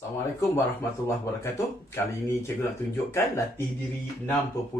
Assalamualaikum warahmatullahi wabarakatuh. Kali ini cikgu nak tunjukkan latih diri 6.5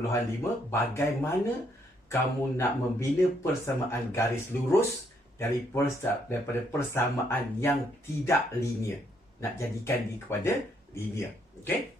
bagaimana kamu nak membina persamaan garis lurus dari persa- daripada persamaan yang tidak linear. Nak jadikan dia kepada linear. Okey?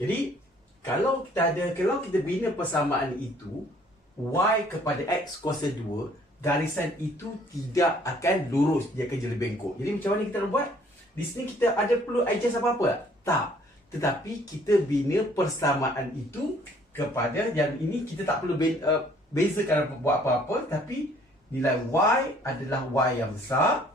Jadi kalau kita ada kalau kita bina persamaan itu y kepada x kuasa 2 garisan itu tidak akan lurus dia akan jadi bengkok. Jadi macam mana kita nak buat? Di sini kita ada perlu adjust apa-apa? Tak. Tetapi kita bina persamaan itu kepada yang ini kita tak perlu be, uh, bezakan buat apa-apa tapi nilai y adalah y yang besar,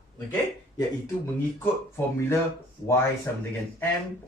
okey? Iaitu mengikut formula y sama dengan m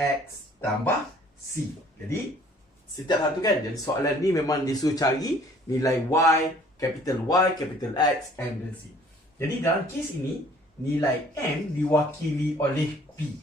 x tambah c. Jadi setiap satu kan jadi soalan ni memang disuruh cari nilai y, capital Y, capital X, M dan C. Jadi dalam kes ini nilai M diwakili oleh P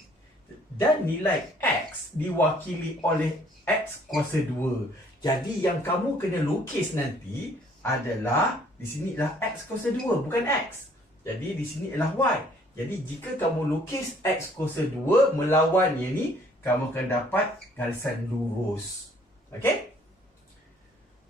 dan nilai X diwakili oleh X kuasa 2. Jadi yang kamu kena lukis nanti adalah di sini adalah X kuasa 2 bukan X. Jadi di sini adalah Y. Jadi jika kamu lukis X kuasa 2 melawan yang ni kamu akan dapat garisan lurus. Okey?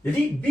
Jadi B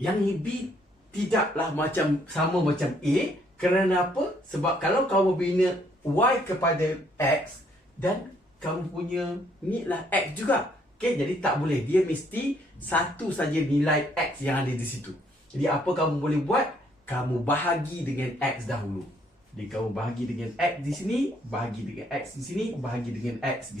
yang ni B tidaklah macam sama macam A kerana apa? Sebab kalau kamu bina Y kepada X dan kamu punya ni lah X juga. Okay, jadi tak boleh. Dia mesti satu saja nilai X yang ada di situ. Jadi apa kamu boleh buat? Kamu bahagi dengan X dahulu. Jadi kamu bahagi dengan X di sini, bahagi dengan X di sini, bahagi dengan X di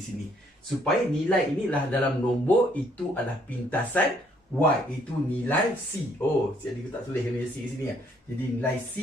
sini. Supaya nilai inilah dalam nombor itu adalah pintasan Y itu nilai C. Oh, jadi aku tak tulis nilai C di sini ya. Jadi nilai C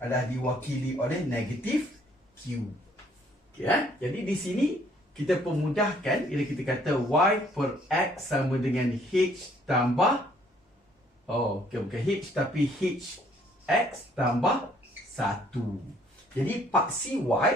adalah diwakili oleh negatif Q. Okey ya. Jadi di sini kita pemudahkan bila kita kata Y per X sama dengan H tambah Oh, okay, bukan H tapi H X tambah 1. Jadi paksi Y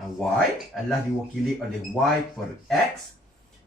Y adalah diwakili oleh Y per X.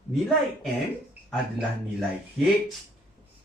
Nilai M adalah nilai H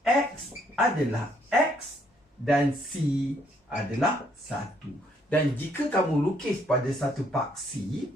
X adalah X dan C adalah 1. Dan jika kamu lukis pada satu paksi,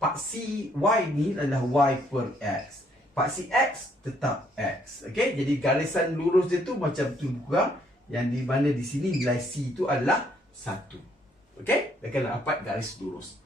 paksi Y ni adalah Y per X. Paksi X tetap X. Okey, jadi garisan lurus dia tu macam tu kurang yang di mana di sini nilai C itu adalah 1. Okey, dia akan dapat garis lurus.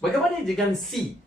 Bagaimana dengan C?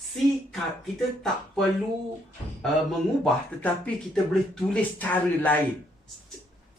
C kita tak perlu uh, mengubah tetapi kita boleh tulis cara lain.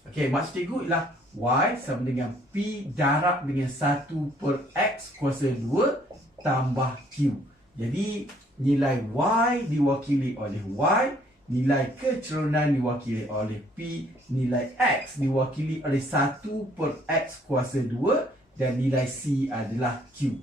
Okey, maksud cikgu ialah Y sama dengan P darab dengan 1 per X kuasa 2 tambah Q. Jadi nilai Y diwakili oleh Y, nilai kecerunan diwakili oleh P, nilai X diwakili oleh 1 per X kuasa 2 dan nilai C adalah Q.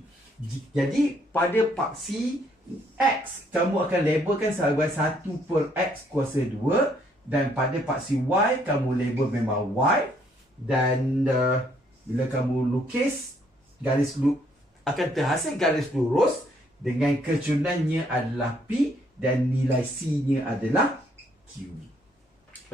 Jadi pada paksi X kamu akan labelkan sebagai 1 per X kuasa 2 dan pada paksi Y kamu label memang Y dan uh, bila kamu lukis garis lu akan terhasil garis lurus dengan kecunannya adalah P dan nilai C-nya adalah Q.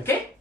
Okey?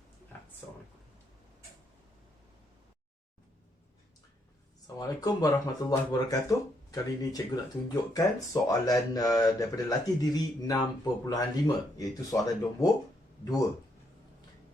Assalamualaikum warahmatullahi wabarakatuh. Kali ini cikgu nak tunjukkan soalan uh, daripada latih diri 6.5 iaitu soalan nombor 2.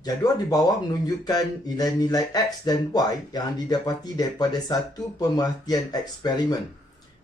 Jadual di bawah menunjukkan nilai-nilai X dan Y yang didapati daripada satu pemerhatian eksperimen.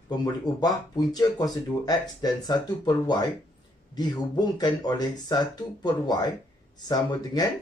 Pemberi ubah punca kuasa 2X dan 1 per Y dihubungkan oleh 1 per Y sama dengan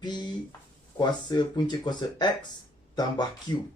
P kuasa punca kuasa X tambah Q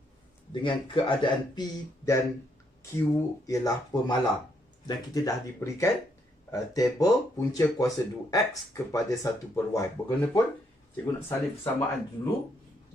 dengan keadaan P dan Q ialah pemalam dan kita dah diberikan uh, table punca kuasa 2x kepada 1 per y bagaimanapun cikgu nak salin persamaan dulu.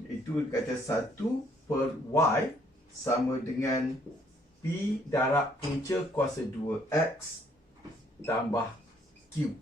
Itu kata 1 per y sama dengan P darab punca kuasa 2x tambah Q.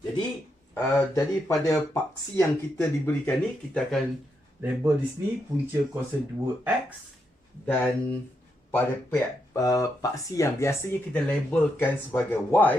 Jadi uh, jadi pada paksi yang kita diberikan ni kita akan label di sini punca kuasa 2x dan pada pihak uh, paksi yang biasanya kita labelkan sebagai y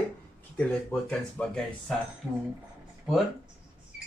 kita labelkan sebagai 1 per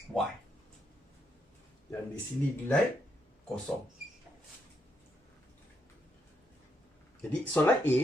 y dan di sini nilai kosong Jadi soalan A,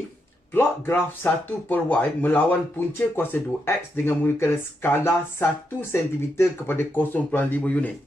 plot graf 1 per Y melawan punca kuasa 2X dengan menggunakan skala 1 cm kepada 0.5 unit.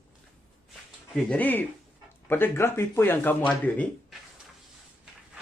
Okey, jadi pada graf paper yang kamu ada ni,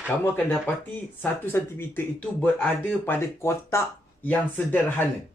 kamu akan dapati 1 cm itu berada pada kotak yang sederhana.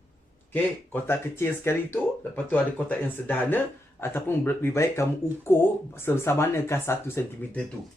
Okey, kotak kecil sekali itu, lepas tu ada kotak yang sederhana ataupun lebih baik kamu ukur sebesar manakah 1 cm tu.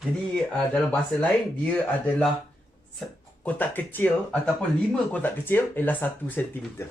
Jadi uh, dalam bahasa lain dia adalah kotak kecil ataupun lima kotak kecil ialah satu cm.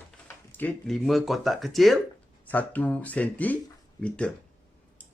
Okey, lima kotak kecil satu cm.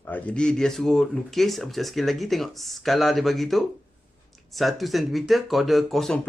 Uh, jadi dia suruh lukis macam sekali lagi tengok skala dia bagi tu satu cm kode 0.5.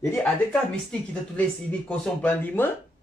Jadi adakah mesti kita tulis ini 0.5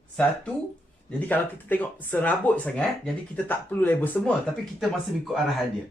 satu jadi kalau kita tengok serabut sangat, jadi kita tak perlu label semua tapi kita masih ikut arahan dia.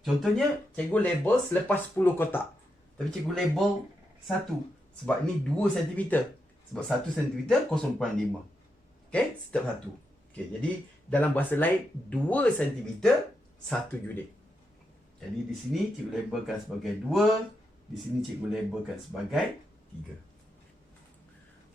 Contohnya, cikgu label selepas 10 kotak. Tapi cikgu label 1. Sebab ini 2 cm. Sebab 1 cm 0.5. Okay, step 1. Okay, jadi dalam bahasa lain, 2 cm 1 unit. Jadi di sini cikgu labelkan sebagai 2. Di sini cikgu labelkan sebagai 3.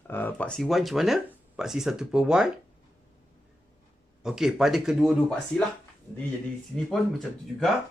Uh, Pak C1 macam mana? Pak C1 per Y. Okey, pada kedua-dua Pak C lah. Jadi, jadi sini pun macam tu juga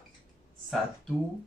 satu,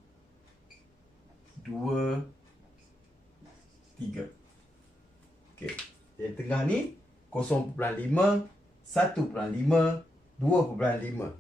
dua, tiga. Okey. Yang tengah ni, 0.5, 1.5, 2.5.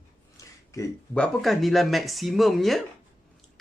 Okey. Berapakah nilai maksimumnya?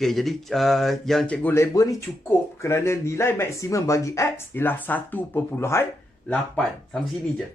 Okey, jadi uh, yang cikgu label ni cukup kerana nilai maksimum bagi X ialah 1.8. Sampai sini je.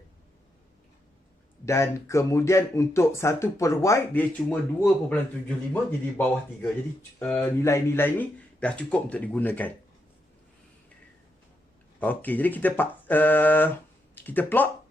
Dan kemudian untuk 1 per Y dia cuma 2.75 jadi bawah 3 jadi uh, nilai-nilai uh, ni dah cukup untuk digunakan. Okey, jadi kita uh, kita plot.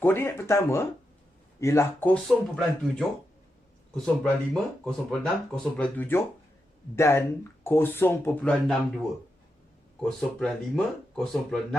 Koordinat pertama ialah 0.7 0.5 0.6 0.7 dan 0.62 0.5 0.6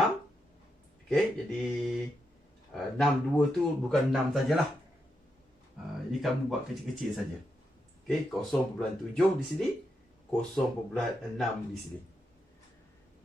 okey jadi 6 uh, 2 tu bukan 6 sajalah. Uh, ini kamu buat kecil-kecil saja. Okey, 0.7 di sini, 0.6 di sini.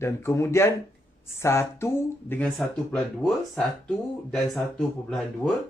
Dan kemudian 1 dengan 1.2, 1 dan 1.2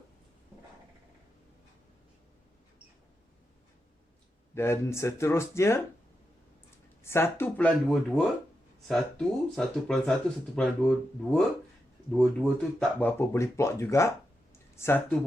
dan seterusnya 1.22 1 1.1 1.22 Dua-dua tu tak berapa boleh plot juga 1.65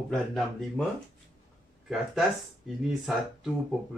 Ke atas Ini 1.5 1.6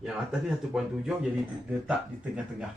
Yang atas ni 1.7 Jadi letak di tengah-tengah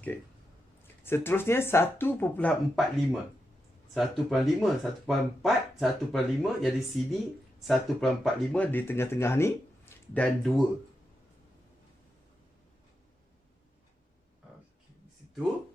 Okay Seterusnya 1.45 1.5 1.4 1.5 Jadi sini 1.45 di tengah-tengah ni Dan 2 tu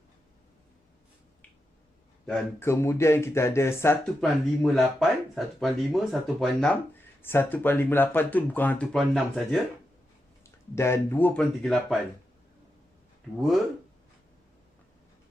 dan kemudian kita ada 1.58 1.5 1.6 1.58 tu bukan 1.6 saja. Dan 2.38 2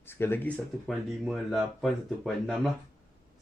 sekali lagi 1.58 1.6 lah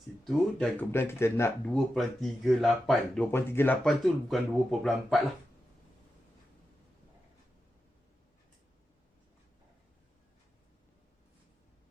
situ dan kemudian kita nak 2.38 2.38 tu bukan 2.4 lah.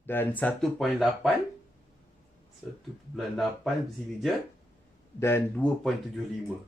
Dan 1.8 1.8 di sini je dan 2.75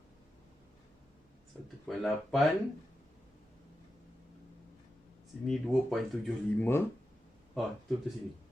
1.8 sini 2.75 ah tu tu sini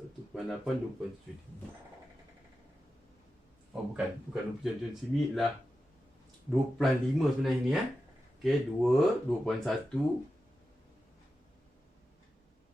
1.8 2.75 oh bukan. Bukan 2.75 sini lah. 2.5 sebenarnya ni eh. Okey 2 2.1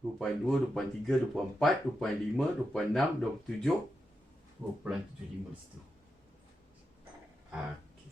2.2, 2.3, 2.4, 2.5, 2.6, 2.7 2.75 situ. Okay.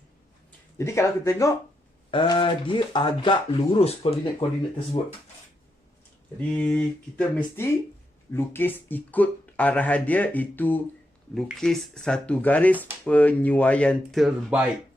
Jadi kalau kita tengok uh, Dia agak lurus koordinat-koordinat tersebut. Jadi kita mesti Lukis ikut arahan dia Itu lukis satu garis penyuaian terbaik.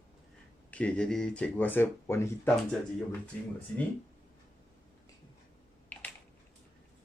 Okay, jadi cikgu rasa warna hitam saja yang boleh terima kat sini.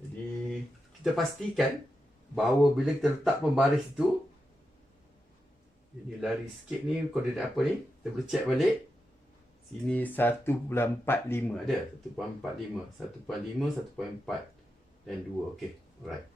Jadi kita pastikan bahawa bila kita letak pembaris itu Ini lari sikit ni koordinat apa ni? Kita boleh check balik. Sini 1.45 ada? 1.45 1.5 1.4 dan 2 okey alright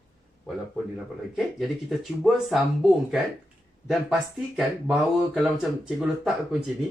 walaupun dia dapat okay? jadi kita cuba sambungkan dan pastikan bahawa kalau macam cikgu letak kunci ni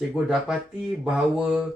cikgu dapati bahawa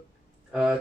uh,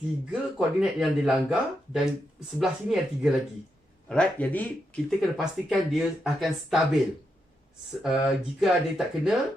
tiga koordinat yang dilanggar dan sebelah sini ada tiga lagi alright jadi kita kena pastikan dia akan stabil uh, jika ada tak kena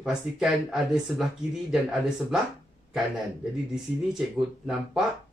pastikan ada sebelah kiri dan ada sebelah kanan. Jadi di sini cikgu nampak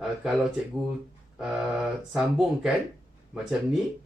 uh, kalau cikgu uh, sambungkan macam ni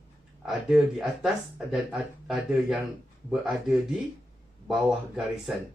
ada di atas dan ada yang berada di bawah garisan.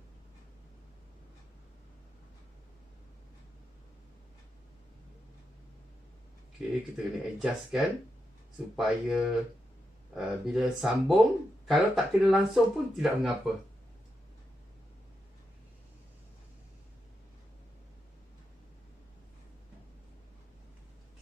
Okey, kita kena adjustkan supaya uh, bila sambung kalau tak kena langsung pun tidak mengapa.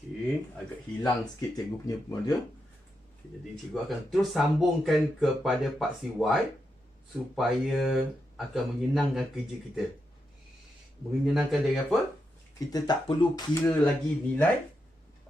Okey, agak hilang sikit cikgu punya model. Okay, jadi cikgu akan terus sambungkan kepada paksi Y supaya akan menyenangkan kerja kita. Menyenangkan dengan apa? Kita tak perlu kira lagi nilai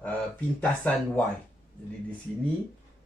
uh, pintasan Y. Jadi di sini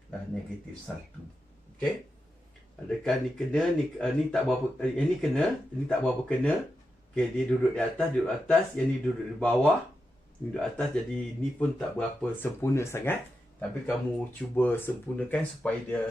dah negatif 1. Okey. Adakah ni kena, ni, uh, ni tak berapa, uh, yang ni kena, ni tak berapa kena. Okey, dia duduk di atas, duduk atas, yang ni duduk di bawah duduk atas jadi ni pun tak berapa sempurna sangat. Tapi kamu cuba sempurnakan supaya dia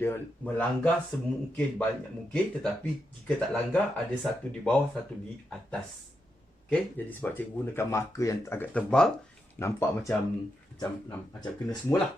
dia melanggar semungkin banyak mungkin. Tetapi jika tak langgar ada satu di bawah satu di atas. Okey? Jadi sebab cikgu gunakan marker yang agak tebal nampak macam macam macam kena semualah.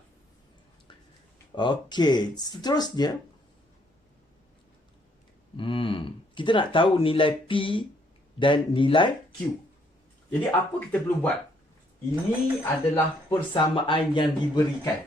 Okey seterusnya. Hmm kita nak tahu nilai p dan nilai q jadi apa kita perlu buat? Ini adalah persamaan yang diberikan.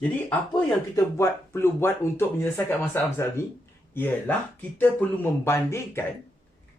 Jadi apa yang kita buat perlu buat untuk menyelesaikan masalah-masalah ini ialah kita perlu membandingkan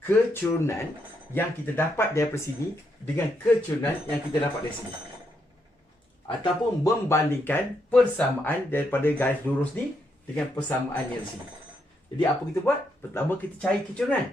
kecurunan yang kita dapat daripada sini dengan kecurunan yang kita dapat dari sini. Ataupun membandingkan persamaan daripada garis lurus ni dengan persamaan yang sini. Jadi apa kita buat? Pertama kita cari kecurunan.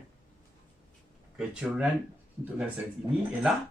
Kecurunan untuk garisan ini ialah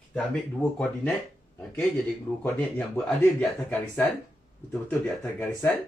kita ambil dua koordinat. Okey jadi dua koordinat yang berada di atas garisan. Betul-betul di atas garisan.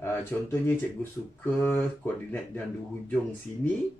Uh, contohnya cikgu suka koordinat yang di hujung sini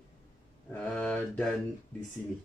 uh, dan di sini.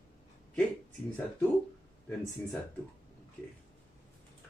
Okey sini satu dan sini satu. Okey.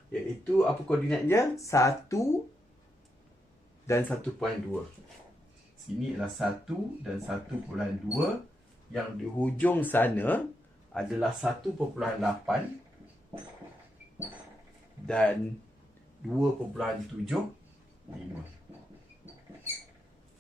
Iaitu apa koordinatnya? Satu dan 1.2 sini adalah 1 dan 1.2 yang di hujung sana adalah 1.8 dan 2.75.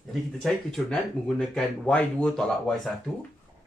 Jadi kita cari kecurunan menggunakan Y2 tolak Y1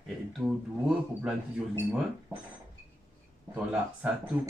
iaitu 2.75 tolak 1.2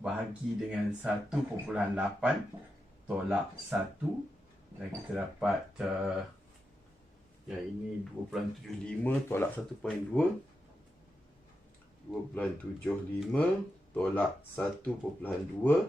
bahagi dengan 1.8 tolak 1 dan kita dapat uh, yang ini 2.75 tolak 1.2 2.75 tolak 1.2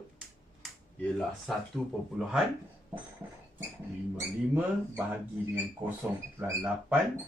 ialah 1.55 bahagi dengan 0.8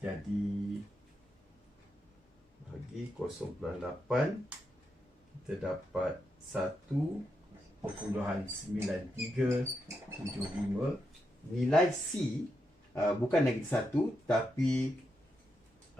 jadi bahagi 0.8 kita dapat 1.9375 nilai C Uh, bukan negatif satu tapi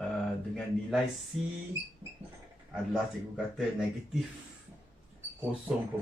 uh, dengan nilai C adalah cikgu kata negatif 0.9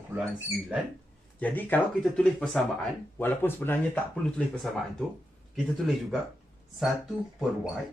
jadi kalau kita tulis persamaan walaupun sebenarnya tak perlu tulis persamaan tu kita tulis juga 1 per Y.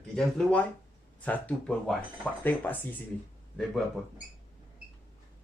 Okay, jangan tulis Y. 1 per Y. Pak, tengok Pak C sini. Label apa?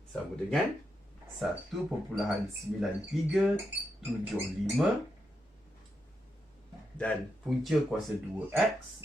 Sama dengan 1.9375 dan punca kuasa 2x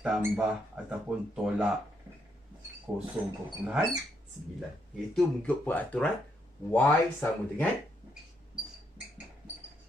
tambah ataupun tolak 0.9 iaitu mengikut peraturan y sama dengan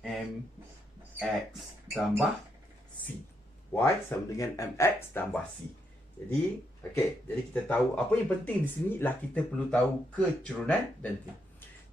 mx tambah c. Y sama dengan mx tambah c. Jadi okey jadi kita tahu apa yang penting di sini lah kita perlu tahu kecurunan dan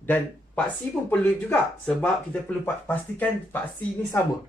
dan pak c pun perlu juga sebab kita perlu pastikan pak c ni sama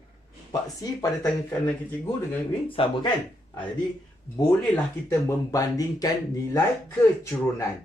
paksi pada tangan kanan cikgu dengan ini sama kan? Ha, jadi bolehlah kita membandingkan nilai kecurunan.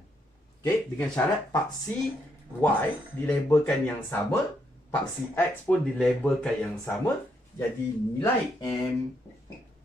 Okey, dengan syarat paksi Y dilabelkan yang sama, paksi X pun dilabelkan yang sama. Jadi nilai M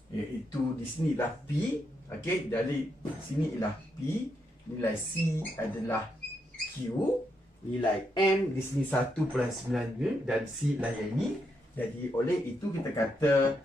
iaitu di sini adalah P. Okey, dari sini ialah P. Nilai C adalah Q. Nilai M di sini 1.9 dan C lah yang ini. Jadi oleh itu kita kata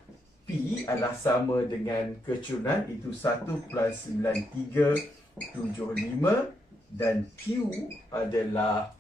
P adalah sama dengan kecurunan itu 1 plus 9375 dan Q adalah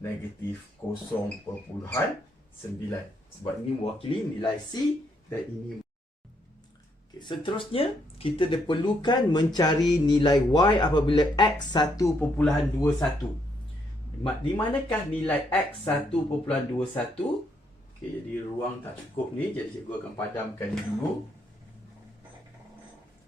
negatif 0.9 sebab ini mewakili nilai C dan ini okay, seterusnya kita diperlukan mencari nilai Y apabila X 1.21 di manakah nilai X 1.21 okay, jadi ruang tak cukup ni jadi cikgu akan padamkan dulu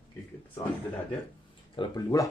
okay, persoalan kita dah ada kalau perlulah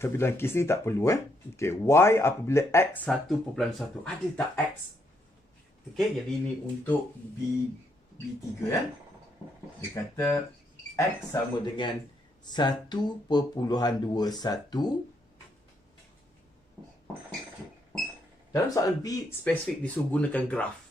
tapi dalam kes ni tak perlu eh. Okey, y apabila x 1.1. Ada tak x? Okey, jadi ini untuk b b3 ya. Dia kata x sama dengan 1.21. Dalam soalan B spesifik disuruh gunakan graf.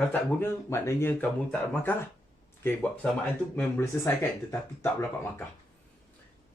Kalau tak guna maknanya kamu tak markah lah. Okey, buat persamaan tu memang boleh selesaikan tetapi tak boleh dapat markah.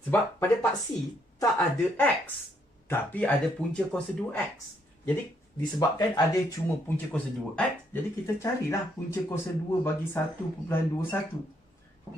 Sebab pada part C tak ada X Tapi ada punca kuasa 2X Jadi disebabkan ada cuma punca kuasa 2X Jadi kita carilah punca kuasa 2 bagi 1.21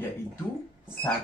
Iaitu 1.1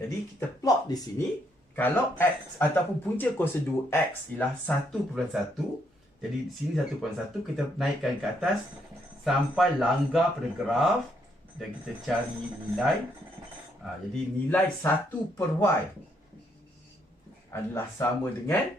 Jadi kita plot di sini Kalau X ataupun punca kuasa 2X ialah 1.1 Jadi di sini 1.1 kita naikkan ke atas Sampai langgar pada graf Dan kita cari nilai Ha, jadi nilai 1 per Y adalah sama dengan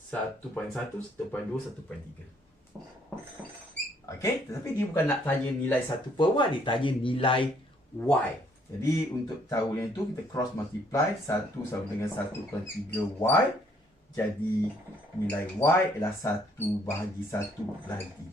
1.1, 1.2, 1.3. Okey, tetapi dia bukan nak tanya nilai 1 per Y, dia tanya nilai Y. Jadi untuk tahu yang itu kita cross multiply 1 sama dengan 1.3 Y. Jadi nilai Y adalah 1 bahagi 1 bahagi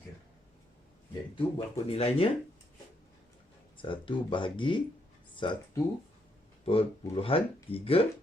3. Iaitu berapa nilainya? 1 bahagi 1.3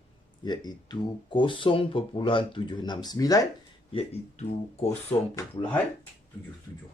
iaitu 0.769 iaitu 0.77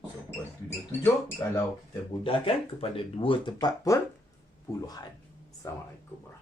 0.77 kalau kita mudahkan kepada dua tempat per puluhan Assalamualaikum warahmatullahi